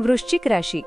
वृश्चिक राशी.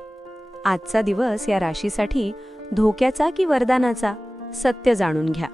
आजचा दिवस या राशीसाठी धोक्याचा की वरदानाचा? सत्य जाणून घ्या.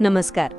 नमस्कार.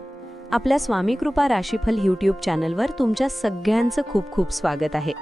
आपल्या स्वामी कृपा राशीफल यूट्यूब चॅनलवर तुमच्या सगळ्यांचं खूप खूप स्वागत आहे.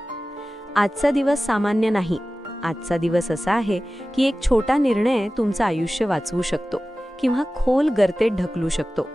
आजचा दिवस सामान्य नाही. आजचा दिवस असा आहे की एक छोटा निर्णय तुमचं आयुष्य वाचवू शकतो किंवा खोल गर्तेत ढकलू शकतो.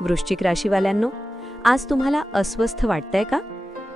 वृश्चिक राशीवाल्यांनो आज तुम्हाला अस्वस्थ वाटतंय का?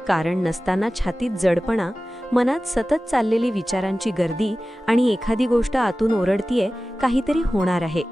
कारण नसताना छातीत जडपणा मनात सतत चाललेली विचारांची गर्दी आणि एखादी गोष्ट आतून ओरडतीये काहीतरी होणार आहे.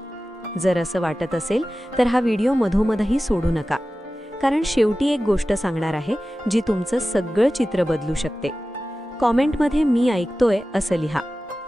जर असं वाटत असेल तर हा व्हिडिओ मधोमधही सोडू नका. कारण शेवटी एक गोष्ट सांगणार आहे जी तुमचं सगळं चित्र बदलू शकते. कॉमेंटमध्ये मी ऐकतोय असं लिहा.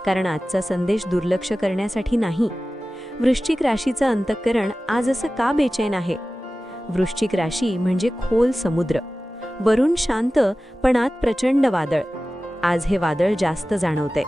कारण आजचा संदेश दुर्लक्ष करण्यासाठी नाही. वृश्चिक राशीचं अंतःकरण आज असं का बेचैन आहे? वृश्चिक राशी म्हणजे खोल समुद्र. वरून शांत पण आत प्रचंड वादळ. आज हे वादळ जास्त जाणवते.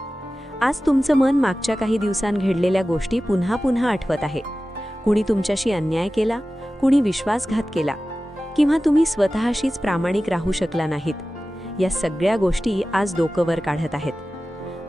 आज तुमचं मन मागच्या काही दिवसां घडलेल्या गोष्टी पुन्हा पुन्हा आठवत आहे. कुणी तुमच्याशी अन्याय केला? कुणी विश्वासघात केला? किंवा तुम्ही स्वतःशीच प्रामाणिक राहू शकला नाहीत? या सगळ्या गोष्टी आज डोकंवर काढत आहेत.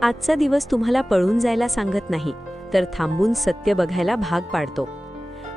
आजचा दिवस तुम्हाला पळून जायला सांगत नाही तर थांबून सत्य बघायला भाग पाडतो.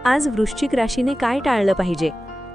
आज वृश्चिक राशीने काय टाळलं पाहिजे?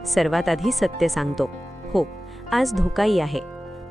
सर्वात आधी सत्य सांगतो. हो आज धोकाही आहे.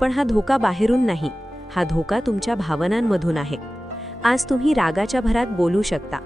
पण हा धोका बाहेरून नाही हा धोका तुमच्या भावनांमधून आहे. आज तुम्ही रागाच्या भरात बोलू शकता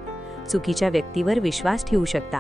चुकीच्या व्यक्तीवर विश्वास ठेवू शकता.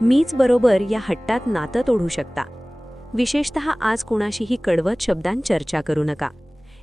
मीच बरोबर या हट्टात नातं तोडू शकता. विशेषतः आज कोणाशीही कडवत शब्दांत चर्चा करू नका.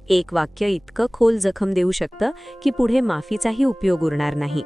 एक वाक्य इतकं खोल जखम देऊ शकतं की पुढे माफीचाही उपयोग उरणार नाही.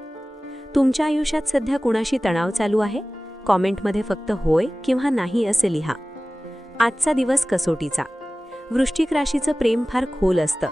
तुमच्या आयुष्यात सध्या कुणाशी तणाव चालू आहे? कॉमेंटमध्ये फक्त होय किंवा नाही असे लिहा. आजचा दिवस कसोटीचा. वृश्चिक राशीचं प्रेम फार खोल असतं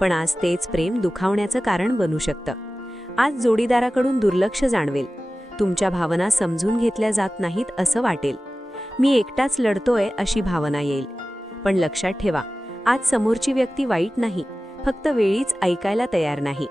पण आज तेच प्रेम दुखावण्याचं कारण बनू शकतं. आज जोडीदाराकडून दुर्लक्ष जाणवेल. तुमच्या भावना समजून घेतल्या जात नाहीत असं वाटेल. मी एकटाच लढतोय अशी भावना येईल. पण लक्षात ठेवा आज समोरची व्यक्ती वाईट नाही फक्त वेळीच ऐकायला तयार नाही.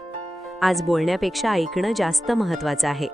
आज बोलण्यापेक्षा ऐकणं जास्त महत्वाचं आहे.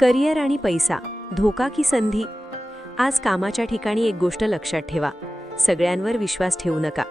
करिअर आणि पैसा धोका की संधी आज कामाच्या ठिकाणी एक गोष्ट लक्षात ठेवा. सगळ्यांवर विश्वास ठेवू नका.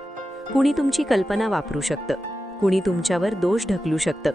कुणी तुमची कल्पना वापरू शकतं. कुणी तुमच्यावर दोष ढकलू शकतं.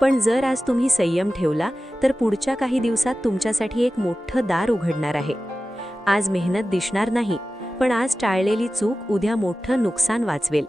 पण जर आज तुम्ही संयम ठेवला तर पुढच्या काही दिवसात तुमच्यासाठी एक मोठं दार उघडणार आहे. आज मेहनत दिसणार नाही पण आज टाळलेली चूक उद्या मोठं नुकसान वाचवेल.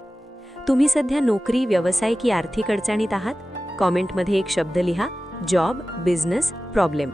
तुम्ही सध्या नोकरी व्यवसाय की आर्थिक अडचणीत आहात? कॉमेंटमध्ये एक शब्द लिहा जॉब बिझनेस प्रॉब्लेम.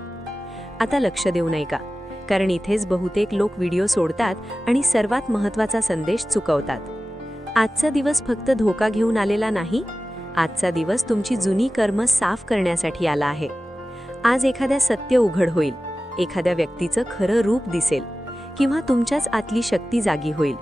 आता लक्ष देऊ नये का कारण इथेच बहुतेक लोक व्हिडिओ सोडतात आणि सर्वात महत्त्वाचा संदेश चुकवतात. आजचा दिवस फक्त धोका घेऊन आलेला नाही आजचा दिवस तुमची जुनी कर्म साफ करण्यासाठी आला आहे. आज एखाद्या सत्य उघड होईल एखाद्या व्यक्तीचं खरं रूप दिसेल किंवा तुमच्याच आतली शक्ती जागी होईल.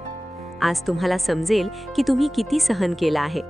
आज तुम्हाला समजेल की तुम्ही किती सहन केला आहे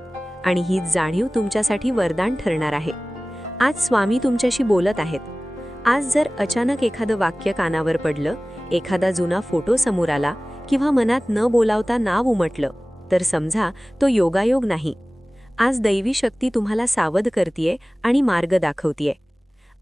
आणि हीच जाणीव तुमच्यासाठी वरदान ठरणार आहे. आज स्वामी तुमच्याशी बोलत आहेत. आज जर अचानक एखादं वाक्य कानावर पडलं एखादा जुना फोटो समोर आला किंवा मनात न बोलावता नाव उमटलं तर समजा तो योगायोग नाही. आज दैवी शक्ती तुम्हाला सावध करतीये आणि मार्ग दाखवतीये.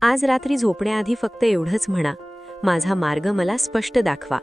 आज रात्री झोपण्याआधी फक्त एवढंच म्हणा माझा मार्ग मला स्पष्ट दाखवा.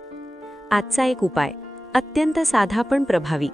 आजचा एक उपाय अत्यंत साधा पण प्रभावी.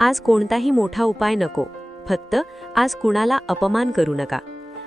आज कोणताही मोठा उपाय नको फक्त आज कुणाला अपमान करू नका.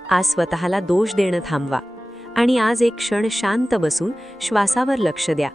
आज स्वतःला दोष देणं थांबवा. आणि आज एक क्षण शांत बसून श्वासावर लक्ष द्या.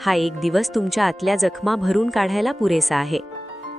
हा एक दिवस तुमच्या आतल्या जखमा भरून काढायला पुरेसा आहे.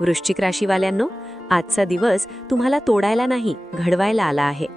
वृश्चिक राशीवाल्यांनो आजचा दिवस तुम्हाला तोडायला नाही घडवायला आला आहे.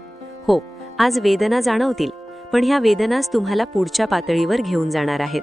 हो आज वेदना जाणवतील पण ह्या वेदनाच तुम्हाला पुढच्या पातळीवर घेऊन जाणार आहेत.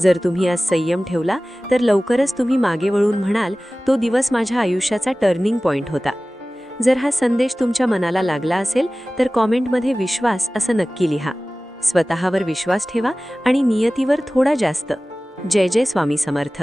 जर तुम्ही आज संयम ठेवला तर लवकरच तुम्ही मागे वळून म्हणाल तो दिवस माझ्या आयुष्याचा टर्निंग पॉइंट होता. जर हा संदेश तुमच्या मनाला लागला असेल तर कॉमेंटमध्ये विश्वास असं नक्की लिहा. स्वतःवर विश्वास ठेवा आणि नियतीवर थोडा जास्त. जय जय स्वामी समर्थ.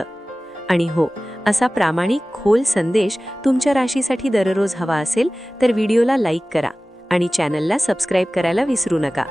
आणि हो असा प्रामाणिक खोल संदेश तुमच्या राशीसाठी दररोज हवा असेल तर व्हिडिओला लाईक करा आणि चॅनलला सबस्क्राईब करायला विसरू नका.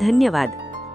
धन्यवाद.